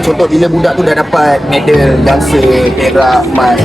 contoh bila budak tu dah dapat medal dansa perak emas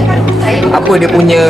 apa dia punya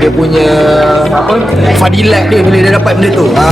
dia punya apa fadilat dia bila dia dapat benda tu? Ha.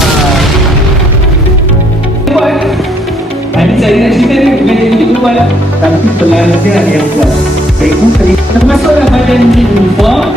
Ini saya nak cerita ni bukan jadi itu buat Tapi pelajaran yang buat Cikgu tadi Termasuklah badan di uniform.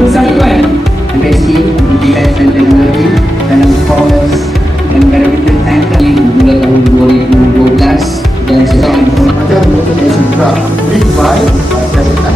Persatuan MSc Pendidikan dan Teknologi Dalam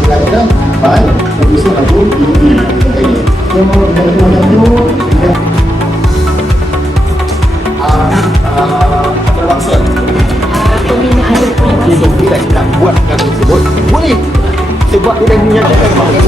kira by producer lagu ini okay. so dari macam tu dia apa maksud untuk kita nak buat lagu tersebut boleh sebab dia dah menyatakan bahawa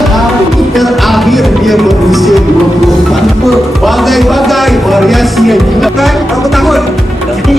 Hari terakhir dia berusia 20 tanpa bagai-bagai variasi yang digunakan berapa tahun? Jadi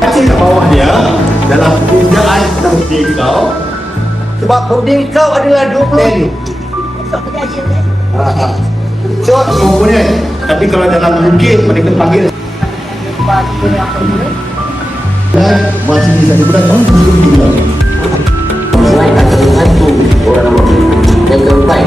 kasih kat bawah dia dalam pujaan birthday kau sebab birthday kau adalah 20 Ha, ha. So, komponen Tapi kalau dalam UK mereka panggil. Dan masih bisa dibuat Orang belum dibuat Selain kata hantu orang Yang keempat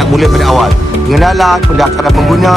Nak mula pada awal. Pengenalan, pendaftaran pengguna.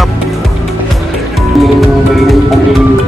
Kasih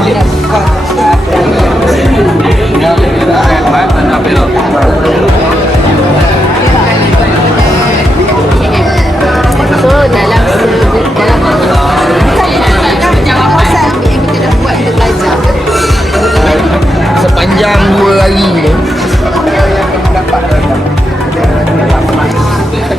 So dalam dalam kawasan yang kita dah buat untuk belajar sepanjang dua hari ni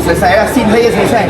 Selesai lah, scene saya selesai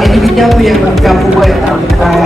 Aktiviti apa yang kamu buat uh, sepanjang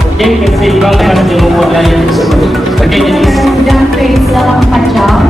praktikan Okey, keseimbangan pada membuat layar tersebut. Okey, jadi jumping selama 4 jam.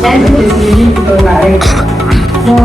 Dan sendiri kita nak rekod So,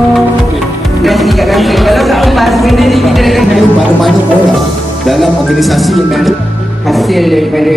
dan tingkatkan Kalau tak lepas, benda ni kita akan Ada mana-mana orang dalam organisasi yang ada hasil daripada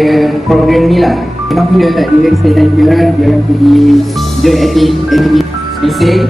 program ni lah. Kenapa dia tak direct saya dan jiran Dia orang pergi join aktiviti Bising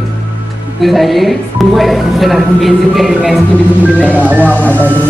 Itu saya. Buat kita nak membezakan dengan student-student lain awam atau dengan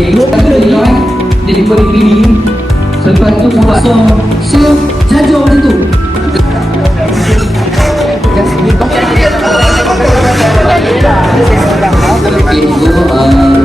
Lagi kawan Dia jumpa di PD Selepas tu buat So, so jaja macam tu. Okay, so uh,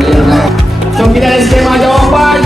So kita ada skema jawapan.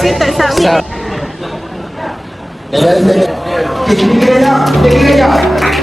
Kita kira je, kita kira je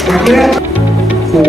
Kita kira So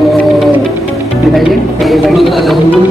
Kita tanya Saya bagi tak dahulu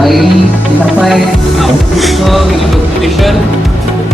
Hari ni Dia sampai So, dengan competition,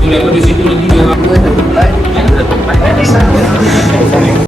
tu level di situ lagi dia Dua satu empat